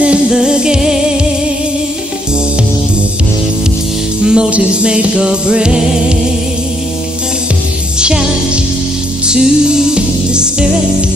in the game. Motives make or break. Challenge to the spirit.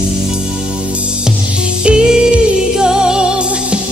Ego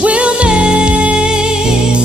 will make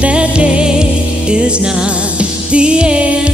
that day is not the end.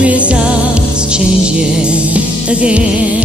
Results change yet again.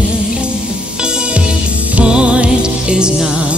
Point is not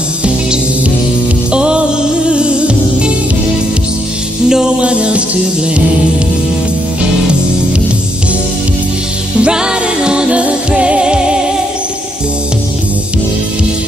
To blame. Riding on a crest,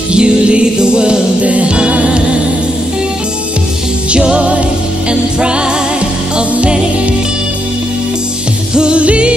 you leave the world behind. Joy and pride of many who leave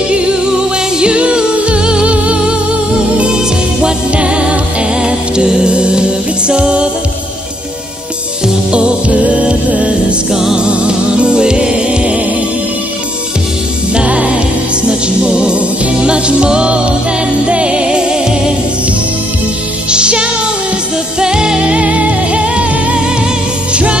Try,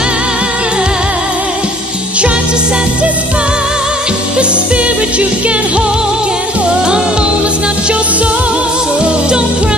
try to satisfy the spirit you can hold. A moment's not your soul. Don't cry.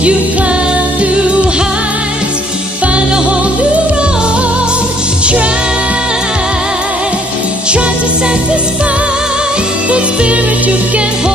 You find a whole new road. Try, try to satisfy the spirit you can hold.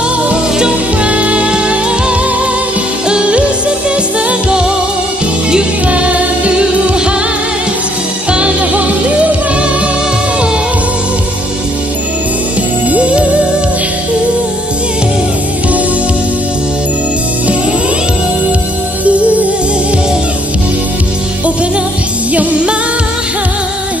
Your mind.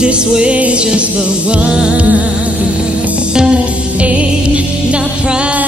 This way is just the one. Aim, not pride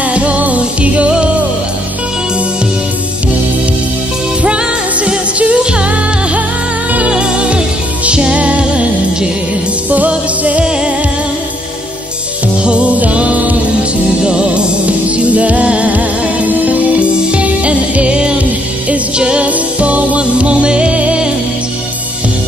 is just for one moment.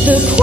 The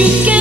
you can